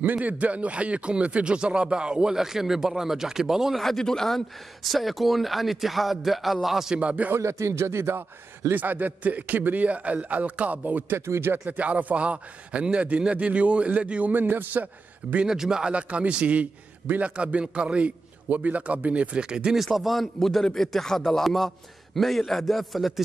من جديد نحييكم في الجزء الرابع والأخير من برنامج احكي بالون الحديث الآن سيكون عن اتحاد العاصمة بحلة جديدة لاستعاده كبرياء الألقاب والتتويجات التي عرفها النادي. النادي الذي يمن نفسه بنجمة على قميصه بلقب قاري وبلقب إفريقي. دينيس لافان مدرب اتحاد العاصمة ما هي الأهداف التي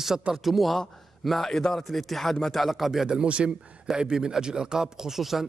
سطرتموها مع إدارة الاتحاد؟ ما تعلق بهذا الموسم؟ لاعبين من أجل الألقاب خصوصا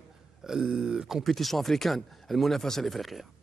الكومبيتيسيون افريكان المنافسه الافريقيه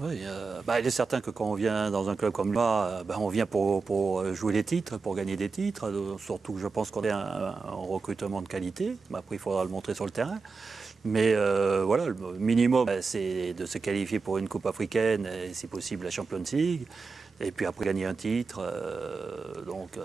Oui, euh, bah, il est certain que quand on vient dans un club comme là, euh, bah, on vient pour, pour, jouer des titres, pour gagner des titres. Euh, surtout que je pense qu'on a un, un, recrutement de qualité. Bah, après, il faudra le montrer sur le terrain. Mais euh, voilà, le minimum, bah, c'est de se qualifier pour une Coupe africaine et si possible la Champions League. Et puis après gagner un titre. Euh, donc,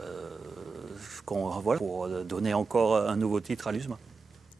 voilà, pour donner encore un nouveau titre à l'USMA.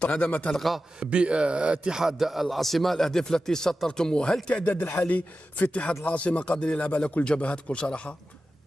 هذا ما تلقى باتحاد العاصمه الاهداف التي سطرتموها هل التعداد الحالي في اتحاد العاصمه قادر يلعب على كل جبهات بكل صراحه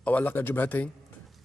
او على جبهتين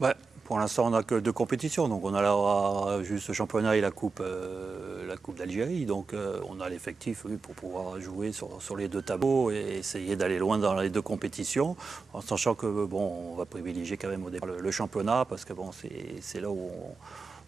ouais. Pour l'instant, on n'a que deux compétitions. Donc, on a là, juste le championnat et la Coupe, euh, la coupe d'Algérie. Donc, euh, on a l'effectif oui, pour pouvoir jouer sur, sur, les deux tableaux et essayer d'aller loin dans les deux compétitions. En sachant que, bon, on va privilégier quand même au départ le, le championnat parce que, bon, c'est là où on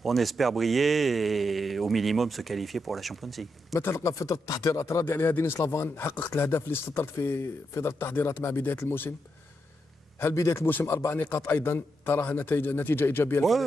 on espère briller et au minimum se qualifier pour la Champions League. ما تلقى فترة التحضيرات راضي عليها دينيس لافان حققت الهدف اللي استطرت في فترة التحضيرات مع بداية الموسم هل بداية الموسم أربع نقاط أيضا تراها نتيجة نتيجة إيجابية Oui,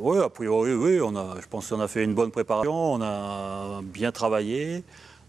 oui, a priori, oui. On a, je pense qu'on a fait une bonne préparation, on a bien travaillé.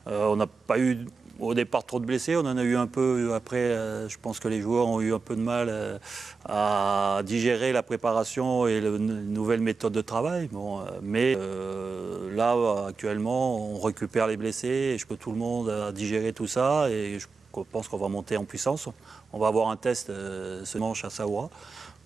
Euh, on n'a pas eu au départ trop de blessés. On en a eu un peu. Après, euh, je pense que les joueurs ont eu un peu de mal euh, à digérer la préparation et la nouvelle méthode de travail. Bon, euh, mais euh, là, actuellement, on récupère les blessés et je peux tout le monde à digérer tout ça. Et je pense qu'on va monter en puissance. On va avoir un test euh, ce dimanche à Saoura,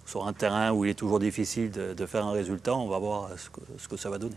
sur un terrain où il est toujours difficile de, faire un résultat. On va voir ce que ça va donner.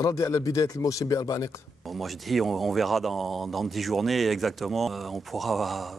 راضي على بدايه الموسم باربع نقط moi, je dis, on, on verra dans, dans, 10 journées exactement. Euh, on pourra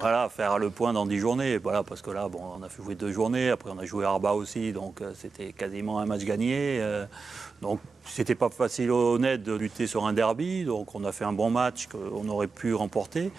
voilà, faire le point dans 10 journées. Voilà, parce que là, bon, on a fait jouer deux journées. Après, on a joué Arba aussi. Donc, euh, c'était quasiment un match gagné. Euh, donc, c'était pas facile honnête de lutter sur un derby. Donc, on a fait un bon match qu'on aurait pu remporter.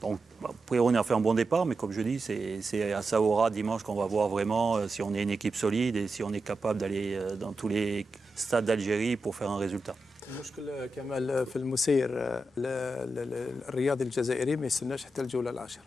Donc, après, on a fait un bon départ. Mais comme je dis, c'est à Saoura dimanche qu'on va voir vraiment euh, si on est une équipe solide et si on est capable d'aller euh, dans tous les stades d'Algérie pour faire un résultat. المشكل كمال في المسير الرياضي الجزائري ما يستناش حتى الجولة العاشرة.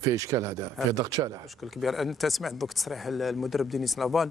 في إشكال هذا في ضغط شالع مشكل كبير. أنت سمعت دوك تصريح المدرب دينيس لافان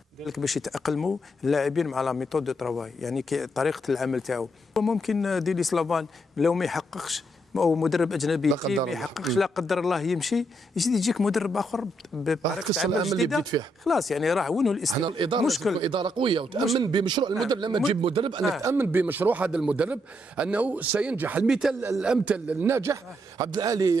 قال لك باش يتأقلموا اللاعبين مع la méthode de travail يعني طريقة العمل تاعو. وممكن دينيس لافان لو ما يحققش أو مدرب أجنبي ما يحققش لا قدر الله يمشي يزيد يجيك مدرب آخر بطريقه عمل جديدة. خلاص يعني راه وين الاستثمار الإدارة مشكل. إدارة قوية وتأمن بمشروع. المدرب لما تجيب مدرب انك آه. تامن بمشروع هذا المدرب أنه سينجح. المثال الأمثل الناجح عبد العالي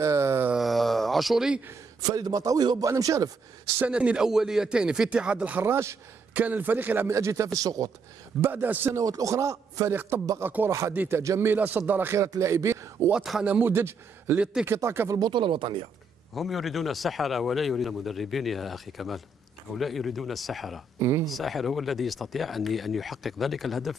آه عاشوري فريد مطاوي هو أنا مشارف السنتين الأوليتين في اتحاد الحراش كان الفريق يلعب من أجل تلافي السقوط. بعد السنوات الأخرى فريق طبق كرة حديثة جميلة صدر خيرة اللاعبين وأضحى نموذج للتيكي تاكا في البطولة الوطنية. هم يريدون السحرة ولا يريدون مدربين يا أخي كمال؟ هؤلاء يريدون السحرة. الساحر هو الذي يستطيع أن أن يحقق ذلك الهدف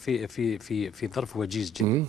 في في في في ظرف وجيز جدا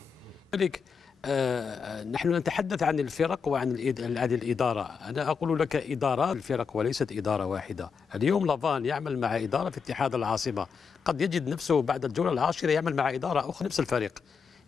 لذلك نحن نتحدث عن الفرق وعن هذه الإدارة. أنا أقول لك إدارة الفرق وليست إدارة واحدة. اليوم لافان يعمل مع إدارة في اتحاد العاصمة. قد يجد نفسه بعد الجولة العاشرة يعمل مع إدارة أخرى نفس الفريق.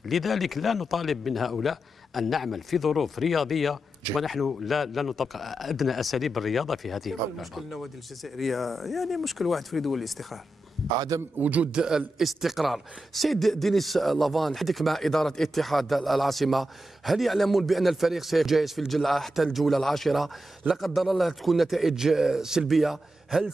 لذلك لا نطالب من هؤلاء أن نعمل في ظروف رياضية جي. ونحن لا لا نطبق أدنى أساليب الرياضة في هذه المشكل النوادي الجزائرية يعني مشكل واحد في دول الاستقرار. عدم وجود الاستقرار. سيد دينيس لافان حدك مع إدارة اتحاد العاصمة. هل يعلمون بأن الفريق سيجايز في الجولة حتى الجولة العاشرة؟ لا قدر الله تكون نتائج سلبية. هل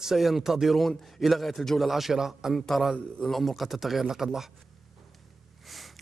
سينتظرون إلى غاية الجولة العاشرة؟ أم ترى الأمور قد تتغير لا قدر الله؟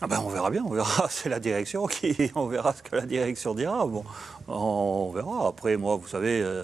Ah ben on verra bien, on verra, c'est la direction qui, on verra ce que la direction dira. Bon, on verra. Après, moi, vous savez, euh,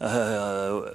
euh,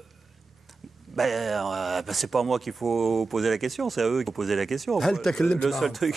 ben, euh, ben, c'est pas moi qu'il faut poser la question, c'est à eux qu'il faut poser la question. le seul truc.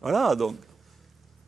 Voilà, donc.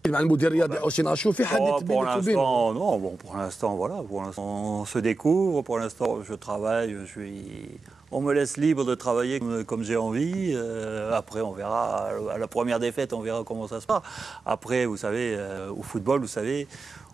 مع المدير الرياضي اوسي ناشو في Oh, حديث pour بينك وبينه l'instant, non. Bon, pour l'instant, voilà. Pour l'instant, on se découvre. Pour l'instant, je travaille. Je suis. On me laisse libre de travailler comme, comme j'ai envie. Euh, après, on verra. À la première défaite, on verra comment ça se passe. Après, vous savez, euh, au football, vous savez,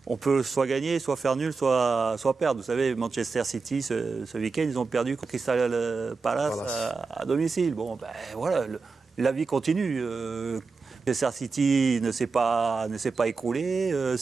on peut soit gagner, soit faire nul, soit, soit perdre. Vous savez, Manchester City, ce, ce week-end, ils ont perdu contre Crystal Palace, Palace. À, à domicile. Bon, ben voilà, le- la vie continue. Euh, Manchester City ne s'est pas, ne s'est pas écroulé. Euh,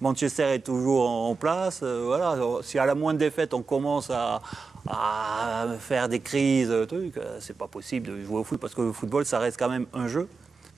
Manchester est toujours en, en place. Euh, voilà. Si à la moindre défaite, on commence à, à faire des crises, euh, trucs, euh, c'est pas possible de jouer au foot parce que le football, ça reste quand même un jeu.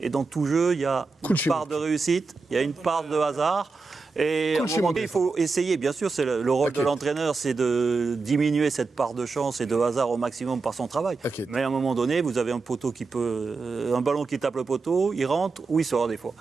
Et dans tout jeu, il y a une part de réussite, il y a une part de hasard. Et à un Cool moment chez donné, il faut essayer. Bien sûr, c'est le, le rôle de l'entraîneur, c'est de diminuer cette part de chance et de hasard au maximum par son travail. Mais à un moment donné, vous avez un poteau qui peut, euh, un ballon qui tape le poteau, il rentre ou il sort des fois.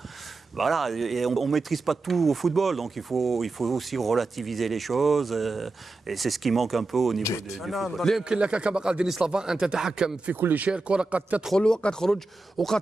Voilà, et on ne maîtrise pas tout au football, donc il faut, il faut aussi relativiser les choses, euh, et c'est ce qui manque un peu au niveau de- du أنا football. لا يمكن لك كما قال دينيس لافان أن تتحكم في كل شيء الكرة قد تدخل وقد تخرج وقد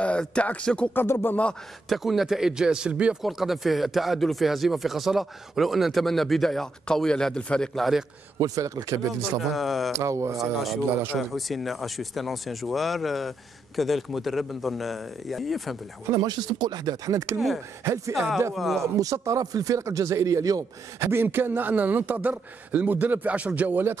تعكسك وقد ربما تكون نتائج سلبية. في كرة القدم فيه تعادل وفيه هزيمة وفيه خسارة. ولو أن نتمنى بداية قوية لهذا الفريق العريق والفريق الكبير دينيس لافان. أو حسين عبد الله اشو حسين أشو ستان انسيان جوار. كذلك مدرب نظن آه، يعني يفهم بالحوار إحنا ماشي نستبقوا الأحداث إحنا نتكلموا إيه. هل في لا، أهداف هو- مسطرة في الفرق الجزائرية اليوم هل بإمكاننا أن ننتظر المدرب في 10 جولات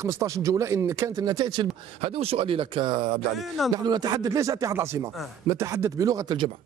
15 جولة إن كانت النتائج؟ هذا هو سؤالي لك آه، عبد العلي إيه،. نحن نتحدث ليس اتحاد العاصمة نتحدث بلغة الجمع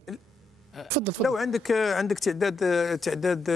تفضل لو تفضل عندك عندك تعداد تعداد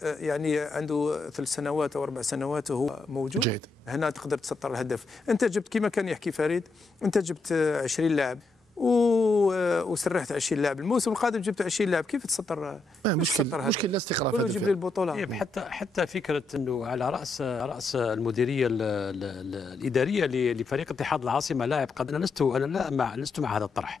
يعني عنده ثلاث سنوات أو أربع سنوات وهو موجود جيد. هنا تقدر تسطر الهدف أنت جبت كما كان يحكي فريد أنت جبت آه، 20 لاعب و- وسرحت 20 لاعب الموسم القادم جبت 20 لاعب كيف تسطر مشكل تسطر هدف؟ مشكل لا استقرار هذا جيب لي الفريق. البطولة طيب حتى حتى فكرة إنه على رأس رأس المديرية ال ال ال الإدارية ل- لفريق اتحاد العاصمة لاعب قد أنا لست أنا لا مع لست مع هذا الطرح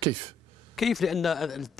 كيف؟ كيف؟ لأن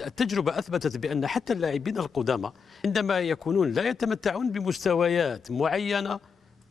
التجربة أثبتت بأن حتى اللاعبين القدامى عندما يكونون لا يتمتعون بمستويات معينة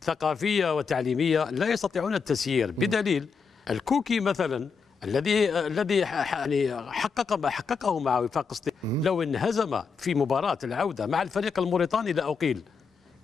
ثقافية وتعليمية لا يستطيعون التسيير. بدليل الكوكي مثلا الذي الذي يعني حقق ما حققه مع وفاق لو انهزم في مباراة العودة مع الفريق الموريتاني لأقيل.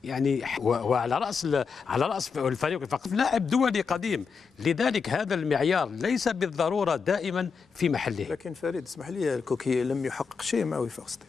يعني و- وعلى رأس على رأس الفريق وفاق لاعب دولي قديم. لذلك هذا المعيار ليس بالضرورة دائما في محله. لكن فريد اسمح لي الكوكي لم يحقق شيء مع وفاق سطيف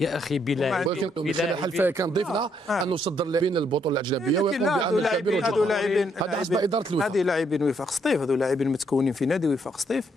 يا أخي بلاعب ولكن الحلفه كان ضيفنا آه. أن نصدر لاعبين البطولة الأجنبية ويقوم لا بأن هذو لاعبين هذو والجبار. لاعبين هذا حسب لاعبين- إدارة الوفاق. هذه لاعبين وفاق سطيف هذو لاعبين متكونين في نادي وفاق سطيف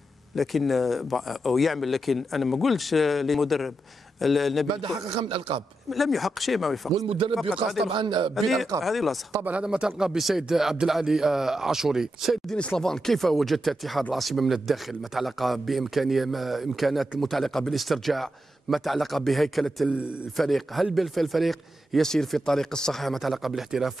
لكن آه، أو يعمل لكن أنا ما قلتش آه، للمدرب النبي بعد حقق من الالقاب لم يحقق شيء مع وفاق والمدرب يقاس طبعا بالالقاب هذه لاصقه طبعا هذا ما تلقى بسيد عبد العالي آه، عاشوري. سيد دينيس لافان كيف وجدت اتحاد العاصمة من الداخل؟ ما تعلق بإمكانية ما إمكانات المتعلقة بالاسترجاع؟ ما تعلق بهيكلة الفريق؟ هل بالفعل الفريق يسير في الطريق الصحيح ما تعلق بالاحتراف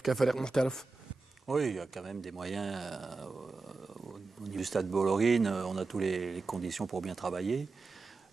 كفريق محترف؟ Oui, il y a quand même des moyens. euh, au- au niveau du stade Bollorine, euh, on a toutes les, les conditions pour bien travailler.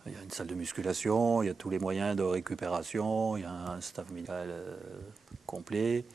Il y a une salle de musculation, il y a tous les moyens de récupération, il y a un staff médical euh, complet.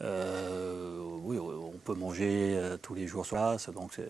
Euh, oui, on peut manger euh, tous les jours sur place, donc c'est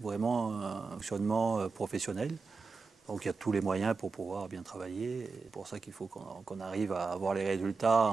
vraiment un fonctionnement professionnel. Donc il y a tous les moyens pour pouvoir bien travailler. C'est pour ça qu'il faut qu'on arrive à avoir les résultats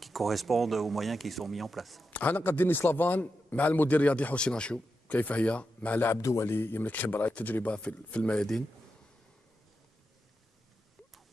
qui correspondent aux moyens qui sont mis en place.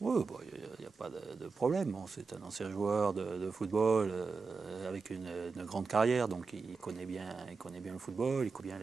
Oui, il n'y a, pas de, problème. C'est un ancien joueur de, football euh, avec une, grande carrière, donc il connaît bien, il connaît bien le football, il connaît bien,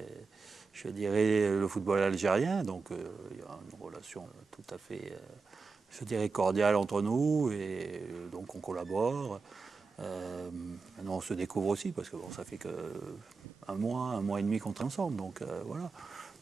je dirais, le football algérien. Donc euh, il y a une relation tout à fait, euh, je dirais, cordiale entre nous et donc on collabore. maintenant, on se découvre aussi parce que bon, ça fait que un mois, un mois et demi qu'on est ensemble, donc voilà.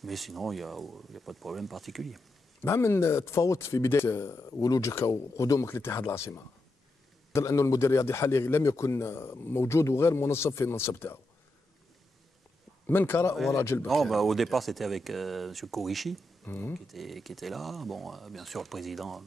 Mais sinon, il n'y a pas de problème particulier. ما من تفاوت في بداية ولوجك أو قدومك لاتحاد العاصمة؟ لأن المدير الرياضي الحالي لم يكن موجود وغير منصب في المنصب تاعو. من كراء وراجل بك. نعم، au départ c'était avec مسيو كوريشي qui était qui était là bon bien sûr président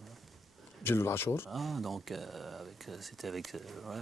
جيلو العاشور. ah donc avec c'était avec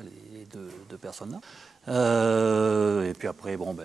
les deux deux personnes là. et puis après bon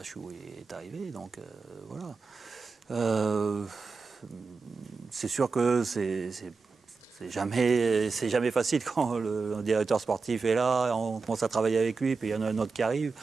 أشيو est arrivé donc voilà. c'est sûr que c'est c'est jamais, c'est jamais facile quand le, directeur sportif est là, on commence à travailler avec lui, puis il y en a un autre qui arrive.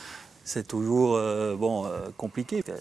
C'est toujours euh, bon, euh, compliqué. Euh,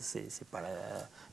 c'est, c'est pas la,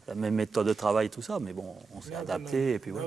la, même méthode de travail, tout ça, mais bon, on s'est adapté. Et puis ouais.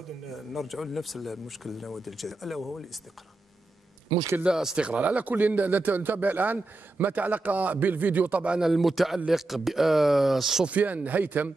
مشكل الاستقرار على كل نتابع الان ما تعلق بالفيديو طبعا المتعلق بسفيان هيثم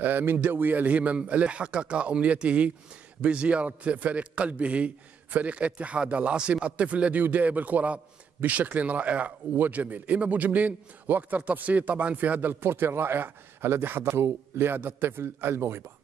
من دوي الهمم الذي حقق أمنيته بزيارة فريق قلبه فريق اتحاد العاصمة. الطفل الذي يداعب الكرة بشكل رائع وجميل. إما بوجملين وأكثر تفصيل طبعا في هذا البورتي الرائع الذي حضرته لهذا الطفل الموهبة.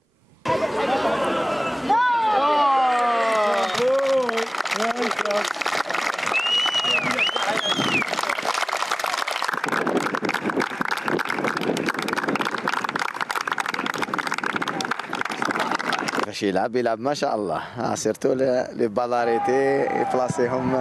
باش يلعب يلعب ما شاء الله. سيرتو لي بالاريتي يبلاصيهم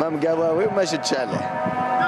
ما مقاواوي وما شدش عليه.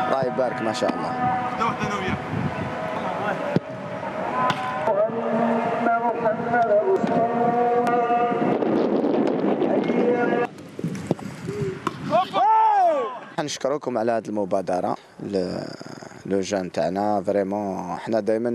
الله يبارك ما شاء الله. نشكركم على هذه المبادرة. لو جان تاعنا فريمون حنا دائما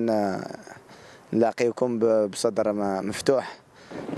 نلاقيكم بصدر مفتوح.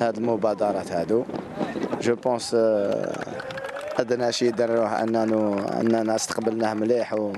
هاد المبادرات هادو. je pense ادنى شي دروه اننا أننا استقبلناه مليح و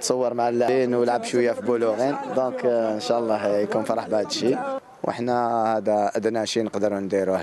تصور مع اللاعبين ولعب شوية في بولوغين. donc إن شاء الله يكون فرح بهذا الشيء وحنا هذا ادنى شيء نقدروا نديروه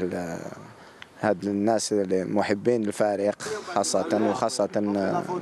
هاد الناس اللي محبين الفريق خاصة وخاصة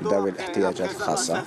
ذوي الاحتياجات الخاصة.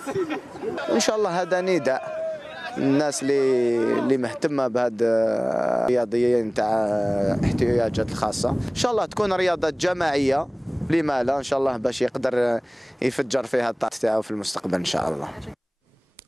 وإن شاء الله هذا نداء. الناس اللي اللي مهتمة بهاد الرياضيين تاع الاحتياجات الخاصه إن شاء الله تكون رياضات جماعية. لما لا إن شاء الله باش يقدر يفجر فيها الطاقة تاعو في المستقبل إن شاء الله.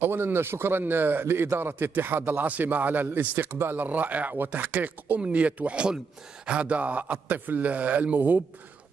اولا شكرا لإدارة اتحاد العاصمة على الاستقبال الرائع وتحقيق أمنية وحلم هذا الطفل الموهوب.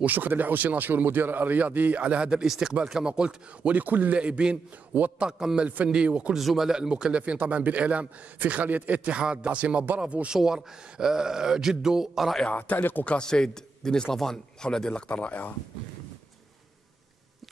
وشكرا لحسين ناشور المدير الرياضي على هذا الاستقبال كما قلت ولكل اللاعبين والطاقم الفني وكل الزملاء المكلفين طبعا بالإعلام في خلية اتحاد العاصمه برافو صور آه، جد رائعة. تعليقك سيد دينيس لافان حول هذه اللقطة الرائعة.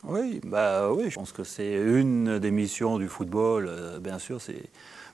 Oui, bah oui, je pense que c'est une des missions du football, euh, bien sûr, c'est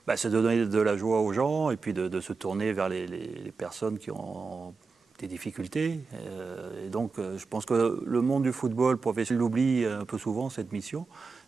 bah, de donner de la joie aux gens et puis de, de se tourner vers les, les, les personnes qui ont des difficultés. Euh, et donc, euh, je pense que le monde du football professionnel oublie un peu souvent cette mission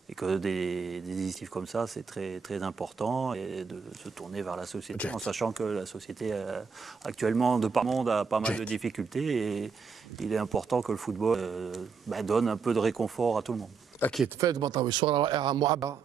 et que des, des initiatives comme ça, c'est très, très important et de se tourner vers la société en sachant que la société euh, actuellement de par le monde a pas mal de difficultés et il est important que le football euh, bah, donne un peu de réconfort à tout le monde. اكيد فايد بطاوي صوره رائعه معبره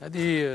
هذه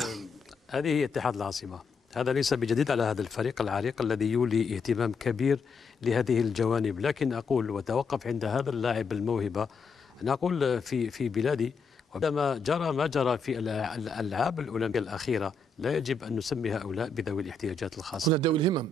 هذه هي اتحاد العاصمه هذا ليس بجديد على هذا الفريق العريق الذي يولي اهتمام كبير لهذه الجوانب. لكن أقول وتوقف عند هذا اللاعب الموهبة أنا أقول في في بلادي وعندما جرى ما جرى في الألعاب الأولمبية الأخيرة لا يجب أن نسمي هؤلاء بذوي الاحتياجات الخاصة. هنا ذوي الهمم.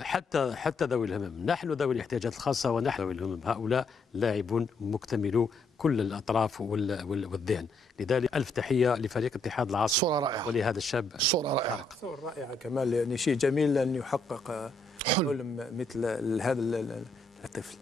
حتى حتى ذوي الهمم. نحن ذوي الاحتياجات الخاصة ونحن ذوي الهمم. هؤلاء لاعبون مكتملو كل الأطراف والذهن. لذلك ألف تحية لفريق اتحاد العاصمة. صورة رائعة. ولهذا الشاب. صورة رائعة. صورة رائعة كمال يعني شيء جميل أن يحقق حلم مثل هذا الطفل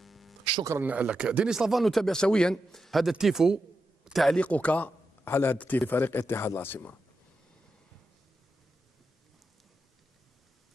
شكرا لك دينيس لافان نتابع سويا هذا التيفو تعليقك على هذا التيفو فريق اتحاد العاصمه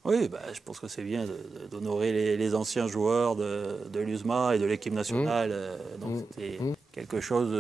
Oui, bah, je pense que c'est bien d'honorer les, les, anciens joueurs de, de l'USMA et de l'équipe nationale. Mmh. Donc mmh. Quelque chose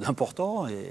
d'important et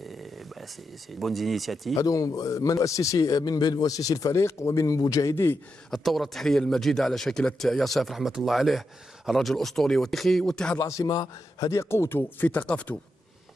bah, c'est une bonne initiative. هذو من مؤسسي من مؤسسي الفريق ومن مجاهدي الثورة التحريرية المجيدة على شكله ياسف رحمة الله عليه الرجل الأسطوري والتاريخي واتحاد العاصمة هذه قوته في ثقافته.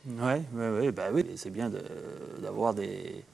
Oui, oui, oui, bah oui, c'est bien d'avoir des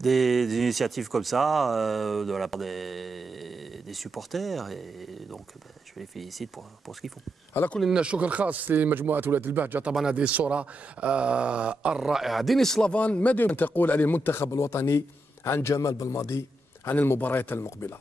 des, des, initiatives comme ça euh, de la part des, des, supporters et donc ben, je les félicite pour, pour ce qu'ils font. على كل شكر خاص لمجموعة ولاد البهجة طبعا هذه الصورة آه الرائعة ديني سلافان ماذا تقول عن المنتخب الوطني عن جمال بالماضي عن المباريات المقبلة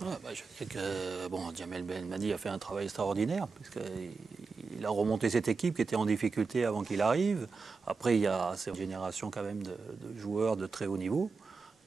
Ouais, bah, je sais que bon, Jamel Belmadi a fait un travail extraordinaire, puisqu'il il a remonté cette équipe qui était en difficulté avant qu'il arrive. Après, il y a cette génération quand même de, joueurs de très haut niveau.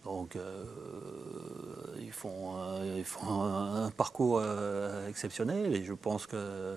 Donc, euh, ils font, un, parcours euh, exceptionnel et je pense que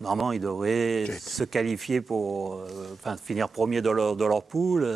normalement, ils devraient se qualifier pour euh, finir premier de leur, de leur poule.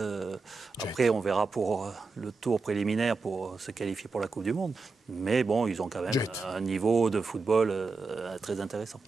après, on verra pour le tour préliminaire pour se qualifier pour la Coupe du Monde. Mais bon, ils ont quand même un niveau de football très intéressant.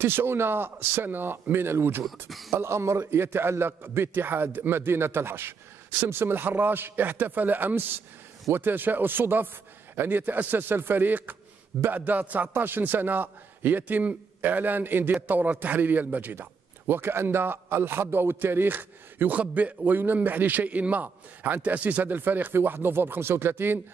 تسعون سنة من الوجود. الأمر يتعلق باتحاد مدينة الحش. سمسم الحراش احتفل أمس وتشاء الصدف أن يتأسس الفريق بعد 19 سنة يتم إعلان إندية الثورة التحريرية المجيدة. وكأن الحظ أو التاريخ يخبئ ويلمح لشيء ما عن تأسيس هذا الفريق في 1 نوفمبر 35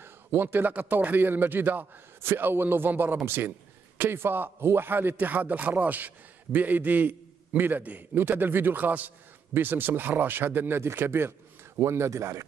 وانطلاق الثورة التحريرية المجيدة في أول نوفمبر 50 كيف هو حال اتحاد الحراش بعيد ميلاده. نتابع الفيديو الخاص بسمسم الحراش هذا النادي الكبير والنادي العريق.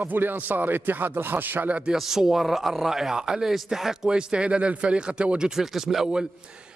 برافو لأنصار اتحاد الحش على هذه الصور الرائعة. الا يستحق ويستاهل هذا الفريق التواجد في القسم الأول؟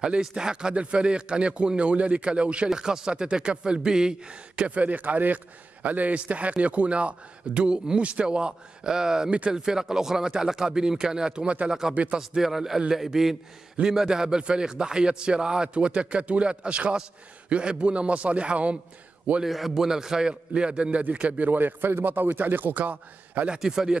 الا يستحق هذا الفريق أن يكون هنالك له شركه خاصه تتكفل به كفريق عريق؟ الا يستحق أن يكون ذو مستوى آه، مثل الفرق الأخرى ما تعلق بالإمكانات وما تعلق بتصدير اللاعبين؟ لما ذهب الفريق ضحية صراعات وتكتلات أشخاص يحبون مصالحهم؟ ولا يحبون الخير لهذا النادي الكبير وريق فريد مطاوي تعليقك على احتفالية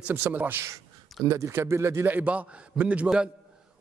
سمسم الرش. النادي الكبير الذي لعب بالنجم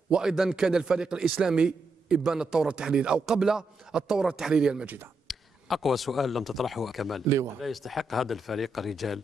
وأيضا كان الفريق الإسلامي إبان الثورة التحريرية أو قبل الثورة التحريرية المجيدة. أقوى سؤال لم تطرحه كمال. لا يستحق هذا الفريق رجال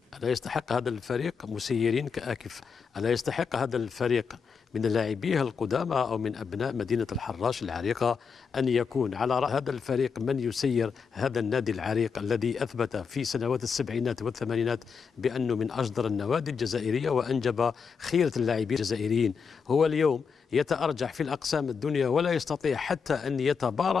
ألا يستحق هذا الفريق مسيرين كآكف؟ ألا يستحق هذا الفريق من لاعبيه القدامى أو من أبناء مدينة الحراش العريقة أن يكون على هذا الفريق من يسير هذا النادي العريق الذي أثبت في سنوات السبعينات والثمانينات بأنه من أجدر النوادي الجزائرية وأنجب خيرة اللاعبين الجزائريين. هو اليوم يتأرجح في الأقسام الدنيا ولا يستطيع حتى أن يتبارى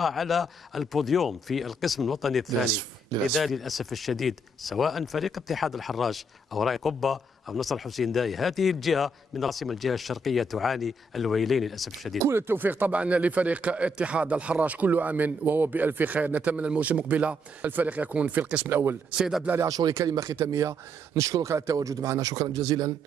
على البوديوم في القسم الوطني الثاني. للأسف. للأسف. الشديد سواء فريق اتحاد الحراش أو رأي قبة أو نصر حسين داي هذه الجهة من عاصمة الجهة الشرقية تعاني الويلين للأسف الشديد. كل التوفيق طبعا لفريق اتحاد الحراش كل عام وهو بألف خير. نتمنى الموسم المقبل الفريق يكون في القسم الأول. سيد عبد العالي عاشوري كلمة ختامية. نشكرك على التواجد معنا. شكرا جزيلا.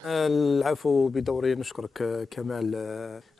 العفو بدوري. نشكرك كمال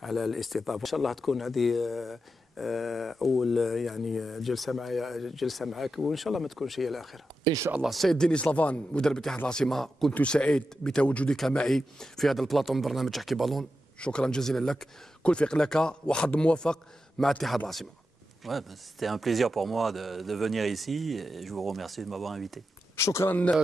على الاستضافة. إن شاء الله تكون هذه أول آه، يعني جلسة معي جلسة معك وإن شاء الله ما تكونش هي الأخيرة. إن شاء الله. سيد دينيس لافان مدرب اتحاد العاصمة كنت سعيد بتواجدك معي في هذا البلاطو من برنامج احكي بالون. شكرا جزيلا لك. كل فيق لك وحظ موفق مع اتحاد العاصمة. Ouais, C'était un plaisir pour moi de, de venir ici et je vous remercie de m'avoir invité. شكرا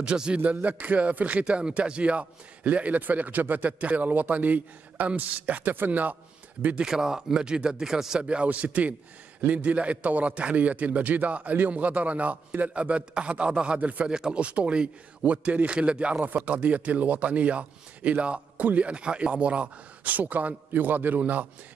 جزيلا لك. في الختام تعزية لعائلة فريق جبهة التحرير الوطني. أمس احتفلنا بذكرى مجيدة الذكرى السابعة والستين لاندلاع الثورة التحريرية المجيدة. اليوم غادرنا إلى الأبد أحد أعضاء هذا الفريق الأسطوري والتاريخي الذي عرف القضية الوطنية إلى كل أنحاء عمرة سكان يغادرون.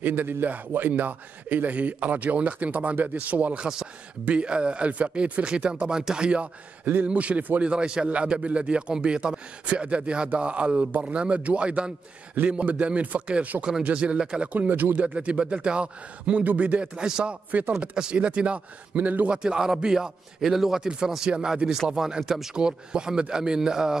إن لله وإنا إليه راجعون. نختم طبعا بهذه الصور الخاصة بالفقيد. في الختام طبعا تحية للمشرف وليد رئيس العاب الذي يقوم به طبعا في إعداد هذا البرنامج. وأيضا لمحمد أمين فقير شكرا جزيلا لك على كل المجهودات التي بذلتها منذ بداية الحصة في ترجمة أسئلتنا من اللغة العربية إلى اللغة الفرنسية. مع دينيس لافان أنت مشكور. محمد أمين آه،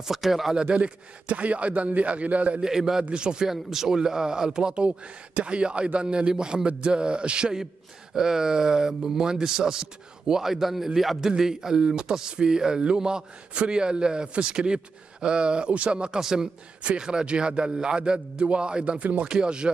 فقير على ذلك. تحية أيضا لأغلال لعماد لسفيان مسؤول آه، البلاطو. تحية أيضا لمحمد آه، الشايب آه، مهندس الصوت وأيضا لعبد الله المختص في ال lumière فريال في scripte آه، أسامة قاسم في إخراج هذا العدد وأيضا في المكياج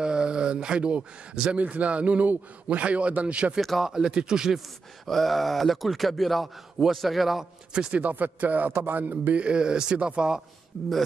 نحيدوا زميلتنا نونو ونحيوا أيضا الشفيقه التي تشرف على كل كبيرة وصغيرة في استضافة طبعا باستضافة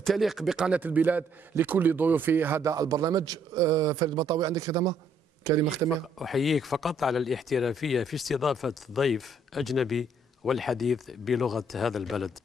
تليق بقناة البلاد لكل ضيوف هذا البرنامج. فريد مطاوي عندك خدمة؟ كلمة ختامية أحييك فقط على الاحترافية في استضافة ضيف أجنبي والحديث بلغة هذا البلد.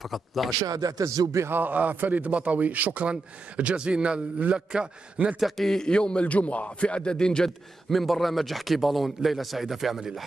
فقط لا شهادة أعتز بها فريد مطوي شكرا جزيلا لك. نلتقي يوم الجمعة في عدد جد من برنامج احكي بالون ليلة سعيدة في أمان الله.